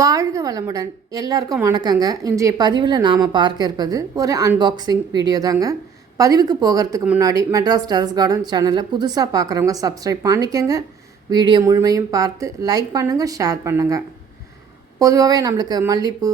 வாழ்க வளமுடன். எல்லாருக்கும் வணக்கங்க. இன்றைய பதிவில் நாம் பார்க்க இருப்பது ஒரு அன்பாக்சிங் வீடியோ தாங்க. பதிவுக்கு போகிறதுக்கு முன்னாடி மெட்ராஸ் டெரஸ் கார்டன் சேனலை புதுசாக பார்க்குறவங்க சப்ஸ்கிரைப் பண்ணிக்கங்க. வீடியோ முழுமையும் பார்த்து லைக் பண்ணுங்கள் ஷேர் பண்ணுங்கள் பொதுவாகவே நம்மளுக்கு மல்லிப்பூ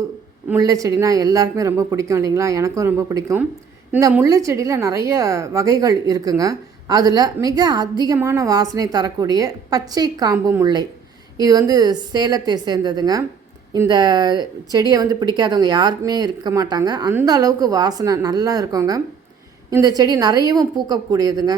முல்லை செடினா எல்லாருக்குமே ரொம்ப பிடிக்கும் இல்லைங்களா? எனக்கும் ரொம்ப பிடிக்கும். இந்த முல்லை செடியில் நிறைய வகைகள் இருக்குங்க. அதில் மிக அதிகமான வாசனை தரக்கூடிய பச்சை காம்பு முல்லை. இது வந்து சேலத்தை சேர்ந்ததுங்க. இந்த செடியை வந்து பிடிக்காதவங்க யாருக்குமே இருக்க மாட்டாங்க. அந்த அளவுக்கு வாசனை நல்லா இருக்கோங்க இந்த செடி நிறையவும் பூக்கக்கூடியதுங்க.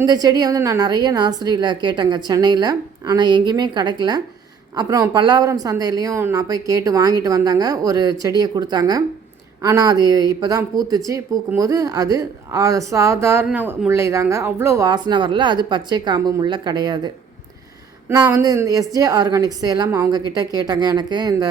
இந்த செடியை வந்து நான் நிறைய நர்சரியில் கேட்டேங்க சென்னையில். ஆனால் எங்கேயுமே கிடைக்கல. அப்புறம் பல்லாவரம் சந்தையிலையும் நான் போய் கேட்டு வாங்கிட்டு வந்தாங்க. ஒரு செடியை கொடுத்தாங்க. ஆனால் அது இப்போ தான் பூத்துச்சு. பூக்கும்போது அது சாதாரண முல்லை தாங்க அவ்வளோ வாசனை வரல. அது பச்சை காம்பு முல்லை கிடையாது. நான் வந்து இந்த எஸ்ஜே ஆர்கானிக் சேலம் அவங்கக்கிட்ட கேட்டேங்க எனக்கு இந்த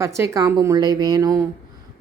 பச்சை காம்பு முல்லை வேணும்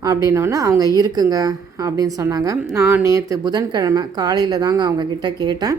அப்படின்னோடனே அவங்க இருக்குங்க அப்படின்னு சொன்னாங்க. நான் நேற்று புதன்கிழமை காலையில் தாங்க அவங்கக்கிட்ட கேட்டேன்.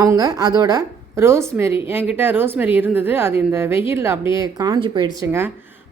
அவங்க அதோட ரோஸ்மெரி என்கிட்ட ரோஸ்மெரி இருந்தது அது இந்த வெயிலில் அப்படியே காஞ்சி போயிடுச்சுங்க.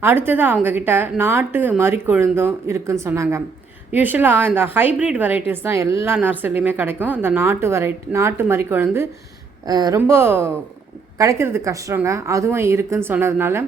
அடுத்தது அவங்கக்கிட்ட நாட்டு மறிக்கொழுந்தும் இருக்குன்னு சொன்னாங்க. யூஸ்வலாக இந்த ஹைப்ரிட் வெரைட்டிஸ் தான் எல்லா நர்சரிலையுமே கிடைக்கும். இந்த நாட்டு வெரைட்டி நாட்டு மறிக்கொழுந்து ரொம்ப கிடைக்கிறது கஷ்டங்க. அதுவும் இருக்குன்னு சொன்னதுனால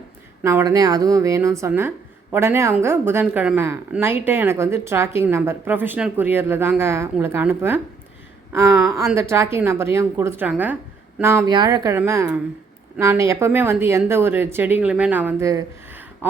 நான் உடனே அதுவும் வேணும்னு சொன்னேன். உடனே அவங்க புதன்கிழமை நைட்டே எனக்கு வந்து ட்ராக்கிங் நம்பர் ப்ரொஃபஷ்னல் குரியரில் தாங்க உங்களுக்கு அனுப்புவேன். அந்த ட்ராக்கிங் நம்பரையும் கொடுத்துட்டாங்க. நான் வியாழக்கிழமை நான் எப்போவுமே வந்து எந்த ஒரு செடிங்களுமே நான் வந்து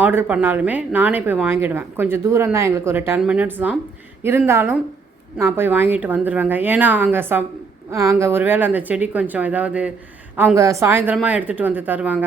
ஆர்டர் பண்ணாலுமே நானே போய் வாங்கிடுவேன். கொஞ்சம் தூரம் தான் எங்களுக்கு ஒரு டென் மினிட்ஸ் தான். இருந்தாலும் நான் போய் வாங்கிட்டு வந்துடுவேங்க ஏன்னா அங்கே சப் அங்கே ஒருவேளை அந்த செடி கொஞ்சம் ஏதாவது அவங்க சாயந்தரமாக எடுத்துகிட்டு வந்து தருவாங்க.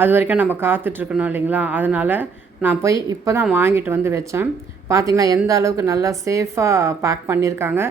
அது வரைக்கும் நம்ம காத்துட்ருக்கணும் இல்லைங்களா? அதனால் நான் போய் இப்போ தான் வாங்கிட்டு வந்து வச்சேன். பார்த்தீங்களா எந்த அளவுக்கு நல்லா சேஃபாக பேக் பண்ணியிருக்காங்க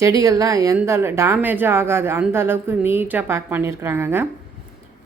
செடிகள்லாம் எந்த டேமேஜாக ஆகாது. அந்த அளவுக்கு நீட்டாக பேக் பண்ணியிருக்கிறாங்கங்க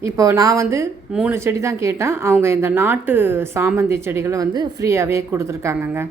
இப்போ நான் வந்து மூணு செடி தான் கேட்டேன். அவங்க இந்த நாட்டு சாமந்தி செடிகளை வந்து ஃப்ரீயாகவே கொடுத்துருக்காங்கங்க.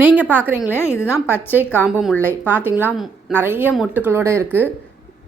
நீங்கள் பார்க்குறீங்களே இதுதான் பச்சை காம்பு முல்லை. பார்த்தீங்களா நிறைய மொட்டுக்களோடு இருக்குது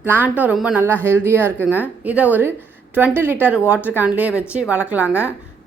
பிளான்ட்டும் ரொம்ப நல்லா ஹெல்த்தியாக இருக்குங்க. இதை ஒரு 20 லிட்டர் வாட்டர் கேன்லேயே வச்சு வளர்க்கலாங்க.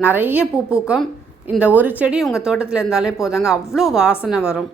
நிறைய பூ பூக்கும். இந்த ஒரு செடி உங்கள் தோட்டத்தில் இருந்தாலே போதாங்க. அவ்வளோ வாசனை வரும்.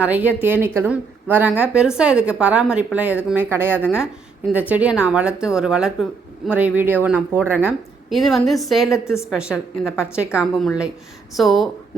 நிறைய தேனீக்களும் வராங்க. பெருசாக இதுக்கு பராமரிப்புலாம் எதுக்குமே கிடையாதுங்க. இந்த செடியை நான் வளர்த்து ஒரு வளர்ப்பு முறை வீடியோவை நான் போடுறேங்க. இது வந்து சேலத்து ஸ்பெஷல் இந்த பச்சை காம்பு முல்லை. ஸோ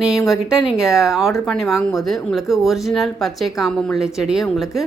நீ உங்ககிட்ட நீங்கள் ஆர்டர் பண்ணி வாங்கும்போது உங்களுக்கு ஒரிஜினல் பச்சை காம்பு முல்லை செடியே உங்களுக்கு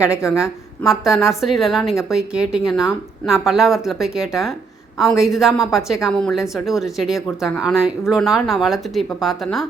கிடைக்குங்க. மற்ற நர்சரியிலலாம் நீங்கள் போய் கேட்டிங்கன்னா நான் பல்லாவரத்தில் போய் கேட்டேன். அவங்க இதுதாம்மா பச்சை காம்பு முல்லைன்னு சொல்லிட்டு ஒரு செடியை கொடுத்தாங்க. ஆனால் இவ்வளோ நாள் நான் வளர்த்துட்டு இப்போ பார்த்தேன்னா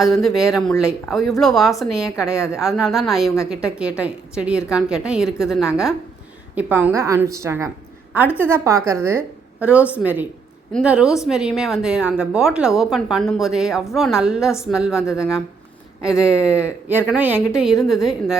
அது வந்து வேறு முல்லை. இவ்வளோ வாசனையே கிடையாது. அதனால தான் நான் இவங்க கிட்டே கேட்டேன் செடி இருக்கான்னு கேட்டேன் இருக்குதுன்னாங்க. இப்போ அவங்க அனுப்பிச்சிட்டாங்க. அடுத்ததாக பார்க்குறது ரோஸ்மெரி. இந்த ரோஸ்மெரியுமே வந்து அந்த பாட்டிலை ஓப்பன் பண்ணும்போதே அவ்வளோ நல்ல ஸ்மெல் வந்ததுங்க. இது ஏற்கனவே என்கிட்ட இருந்தது. இந்த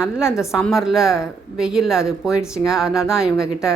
நல்ல இந்த சம்மரில் வெயிலில் அது போயிடுச்சுங்க. அதனால தான் இவங்கக்கிட்ட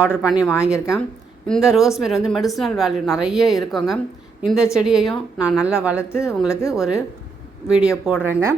ஆர்டர் பண்ணி வாங்கியிருக்கேன். இந்த ரோஸ்மேரி வந்து மெடிசினல் வேல்யூ நிறைய இருக்குங்க. இந்த செடியையும் நான் நல்லா வளர்த்து உங்களுக்கு ஒரு வீடியோ போடுறேங்க.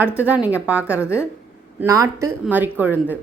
அடுத்ததான் நீங்கள் பார்க்குறது நாட்டு மறிக்கொழுந்து.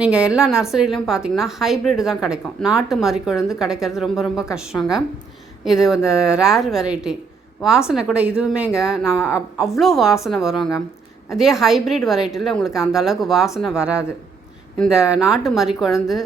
நீங்கள் எல்லா நர்சரிலையும் பார்த்தீங்கன்னா ஹைப்ரிட் தான் கிடைக்கும். நாட்டு மறிக்கொழுந்து கிடைக்கிறது ரொம்ப ரொம்ப கஷ்டங்க. இது அந்த ரேர் வெரைட்டி வாசனை கூட இதுவுமேங்க. நான் அவ் அவ்வளோ வாசனை வருங்க அதே ஹைப்ரிட் வெரைட்டியில் உங்களுக்கு அந்த அளவுக்கு வாசனை வராது. இந்த நாட்டு மறிக்கொழுந்து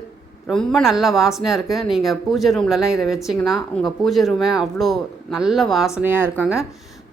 ரொம்ப நல்ல வாசனையாக இருக்குது நீங்கள் பூஜை ரூம்லலாம் இதை வச்சிங்கன்னா உங்கள் பூஜை ரூமே அவ்வளோ நல்ல வாசனையாக இருக்குங்க.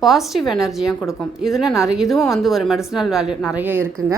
பாசிட்டிவ் எனர்ஜியும் கொடுக்கும். இதில் நிறைய இதுவும் வந்து ஒரு மெடிசனல் வேல்யூ நிறைய இருக்குங்க.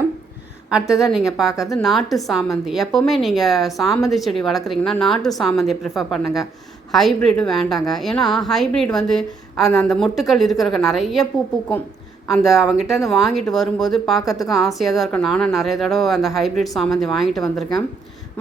அடுத்ததாக நீங்கள் பார்க்கறது நாட்டு சாமந்தி. எப்போவுமே நீங்கள் சாமந்தி செடி வளர்க்குறீங்கன்னா நாட்டு சாமந்தியை ப்ரிஃபர் பண்ணுங்கள் ஹைப்ரிடும் வேண்டாங்க. ஏன்னா ஹைப்ரிட் வந்து அந்த அந்த மொட்டுக்கள் இருக்கிற நிறைய பூ பூக்கும். அந்த அவங்ககிட்ட இருந்து வாங்கிட்டு வரும்போது பார்க்கறதுக்கும் ஆசையாக தான் இருக்கும். நானும் நிறைய தடவை அந்த ஹைப்ரிட் சாமந்தி வாங்கிட்டு வந்திருக்கேன்.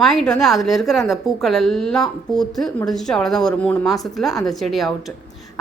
வாங்கிட்டு வந்து அதில் இருக்கிற அந்த பூக்கள் எல்லாம் பூத்து முடிஞ்சிட்டு அவ்வளோதான் ஒரு மூணு மாதத்தில் அந்த செடி அவுட்டு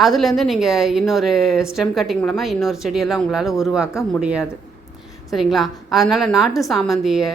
அதுலேருந்து நீங்கள் இன்னொரு ஸ்டெம் கட்டிங் மூலமாக இன்னொரு செடியெல்லாம் உங்களால் உருவாக்க முடியாது. சரிங்களா? அதனால் நாட்டு சாமந்தியை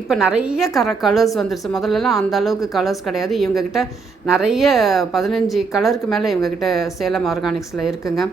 இப்போ நிறைய கர கலர்ஸ் வந்துருச்சு. முதல்லலாம் அந்த அளவுக்கு கலர்ஸ் கிடையாது. இவங்கக்கிட்ட நிறைய பதினஞ்சு கலருக்கு மேலே இவங்கக்கிட்ட சேலம் ஆர்கானிக்ஸில் இருக்குங்க.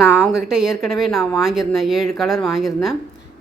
நான் அவங்கக்கிட்ட ஏற்கனவே நான் வாங்கியிருந்தேன். ஏழு கலர் வாங்கியிருந்தேன்.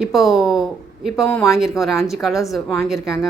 இப்போது இப்போவும் வாங்கியிருக்கேன். ஒரு அஞ்சு கலர்ஸ் வாங்கியிருக்காங்க.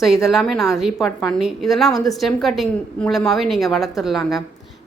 ஸோ இதெல்லாமே நான் ரீபார்ட் பண்ணி இதெல்லாம் வந்து ஸ்டெம் கட்டிங் மூலமாகவே நீங்கள் வளர்த்துடலாங்க.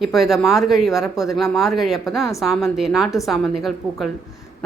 இப்போ இதை மார்கழி வரப்போகுதுங்களா? மார்கழி அப்போ தான் சாமந்தி நாட்டு சாமந்திகள் பூக்கள்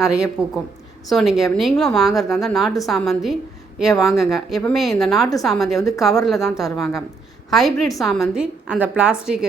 நிறைய பூக்கும். ஸோ நீங்கள் நீங்களும் வாங்குறதா இருந்தால் நாட்டு சாமந்தி ஏ வாங்குங்க. எப்பவுமே இந்த நாட்டு சாமந்தியை வந்து கவரில் தான் தருவாங்க. ஹைப்ரிட் சாமந்தி அந்த பிளாஸ்டிக்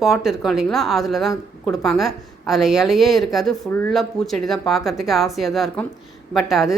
பாட் இருக்கும் இல்லைங்களா அதில் தான் கொடுப்பாங்க. அதில் இலையே இருக்காது ஃபுல்லாக பூச்செடி தான் பார்க்குறதுக்கு ஆசையாக தான் இருக்கும். பட் அது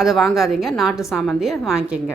அதை வாங்காதீங்க நாட்டு சாமந்தியை வாங்கிக்கிங்க.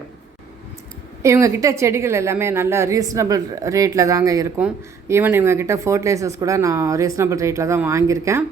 இவங்கக்கிட்ட செடிகள் எல்லாமே நல்ல ரீசனபிள் ரேட்டில் தாங்க இருக்கும். ஈவன் இவங்கக்கிட்ட ஃபர்டிலைசர்ஸ் கூட நான் ரீசனபிள் ரேட்டில் தான் வாங்கியிருக்கேன்.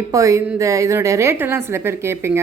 இப்போ இந்த இதனுடைய ரேட்டெல்லாம் சில பேர் கேட்பீங்க.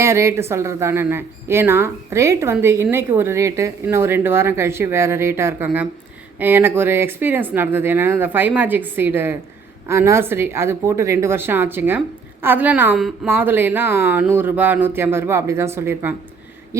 ஏன் ரேட்டு சொல்கிறதானே ஏன்னா ரேட் வந்து இன்றைக்கி ஒரு ரேட்டு இன்னும் ஒரு ரெண்டு வாரம் கழித்து வேறு ரேட்டாக இருக்காங்க. எனக்கு ஒரு எக்ஸ்பீரியன்ஸ் நடந்தது. என்னென்னா இந்த ஃபைவ் மேஜிக் சீடு நர்சரி அது போட்டு ரெண்டு வருஷம் ஆச்சுங்க. அதில் நான் மாதுளையெல்லாம் நூறுரூபா நூற்றி ஐம்பது ரூபா அப்படி தான் சொல்லியிருப்பேன்.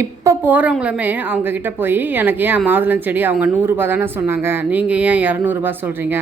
இப்போ போகிறவங்களுமே அவங்கக்கிட்ட போய் எனக்கு ஏன் மாதுளம் செடி அவங்க நூறுரூபா தானே சொன்னாங்க. நீங்கள் ஏன் இரநூறுபா சொல்கிறீங்க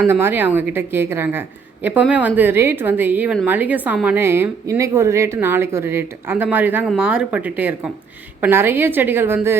அந்த மாதிரி அவங்கக்கிட்ட கேட்குறாங்க எப்போவுமே வந்து ரேட் வந்து ஈவன் மளிகை சாமானே இன்றைக்கி ஒரு ரேட்டு நாளைக்கு ஒரு ரேட்டு அந்த மாதிரி தாங்க மாறுபட்டுட்டே இருக்கும். இப்போ நிறைய செடிகள் வந்து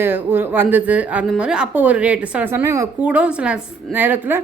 வந்தது அந்த மாதிரி அப்போ ஒரு ரேட்டு சில சமயம் கூடும் சில நேரத்தில்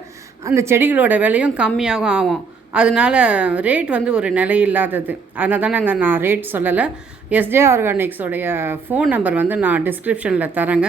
அந்த செடிகளோட விலையும் கம்மியாகவும் ஆகும். அதனால ரேட் வந்து ஒரு நிலை இல்லாதது. அதனால தான் நாங்கள் நான் ரேட் சொல்லலை எஸ்ஜே ஆர்கானிக்ஸோடைய ஃபோன் நம்பர் வந்து நான் டிஸ்கிரிப்ஷனில் தரேங்க.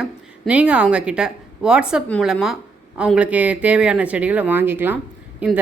நீங்கள் அவங்கக்கிட்ட வாட்ஸ்அப் மூலமாக அவங்களுக்கு தேவையான செடிகளை வாங்கிக்கலாம். இந்த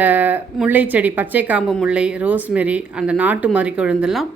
முல்லை செடி பச்சை காம்பு முல்லை ரோஸ்மெரி அந்த நாட்டு மறிக்கொழுந்தெல்லாம்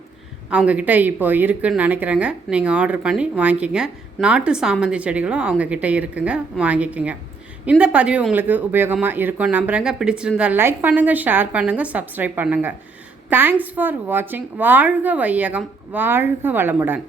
அவங்கக்கிட்ட இப்போ இருக்குதுன்னு நினைக்கிறேங்க. நீங்கள் ஆர்டர் பண்ணி வாங்கிக்கிங்க. நாட்டு சாமந்தி செடிகளும் அவங்கக்கிட்ட இருக்குங்க. வாங்கிக்கோங்க. இந்த பதிவு உங்களுக்கு உபயோகமாக இருக்கும் நம்புகிறேங்க பிடிச்சிருந்தா லைக் பண்ணுங்கள் ஷேர் பண்ணுங்கள் சப்ஸ்கிரைப் பண்ணுங்கள் தேங்க்ஸ் ஃபார் வாட்சிங் வாழ்க வையகம். வாழ்க வளமுடன்.